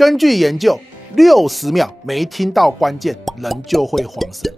根据研究，六十秒没听到关键，人就会慌神。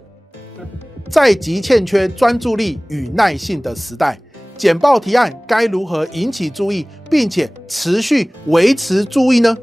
在极欠缺专注力与耐性的时代，简报提案该如何引起注意，并且持续维持注意呢？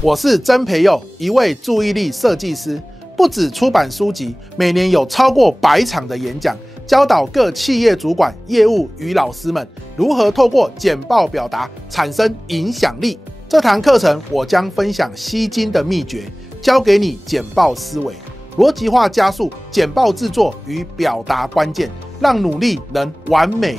我是曾培佑，一位注意力设计师，不止出版书籍，每年有超过百场的演讲，教导各企业主管、业务与老师们如何透过简报表达产生影响力。这堂课程我将分享吸睛的秘诀，教给你简报思维，逻辑化加速简报制作与表达关键，让努力能完美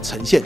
呈现。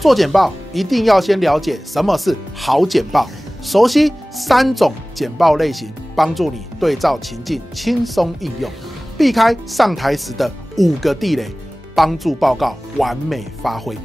做简报一定要先了解什么是好简报，熟悉三种简报类型，帮助你对照情境轻松应用，避开上台时的五个地雷，帮助报告完美发挥。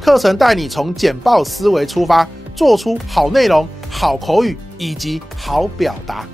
课程带你从简报思维出发。做出好内容、好口语以及好表达，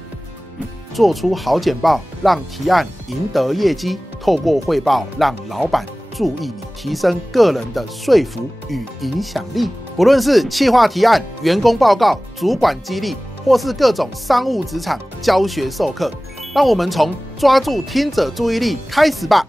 做出好简报，让提案赢得业绩。透过汇报，让老板注意你，提升个人的说服与影响力。不论是企划提案、员工报告、主管激励，或是各种商务职场教学授课，让我们从抓住听者注意力开始吧。